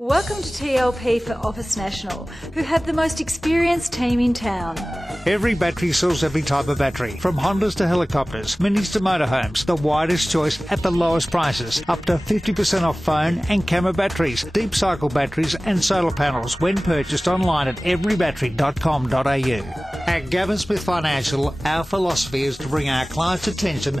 Welcome to TLP for Office National, who have the most experienced team in town. Every battery sells every type of battery, from Hondas to helicopters, minis to motorhomes, the widest choice at the lowest prices, up to 50% off phone and camera batteries, deep cycle batteries and solar panels when purchased online at everybattery.com.au. At Gavin Smith Financial, our philosophy is to bring our clients' attention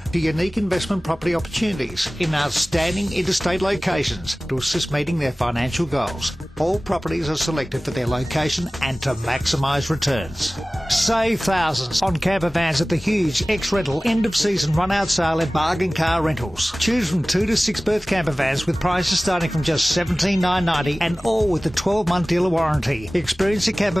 to unique investment property opportunities in outstanding interstate locations to assist meeting their financial goals. All properties are selected for their location and to maximise returns. Save thousands on camper vans at the huge X Rental end of season run out sale at Bargain Car Rentals. Choose from two to six berth camper vans with prices starting from just seventeen nine ninety and all with a 12 month dealer warranty. Experience a camper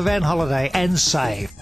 van holiday and save.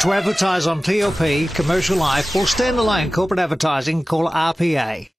To advertise on TLP, Commercial Life, or standalone corporate advertising, call RPA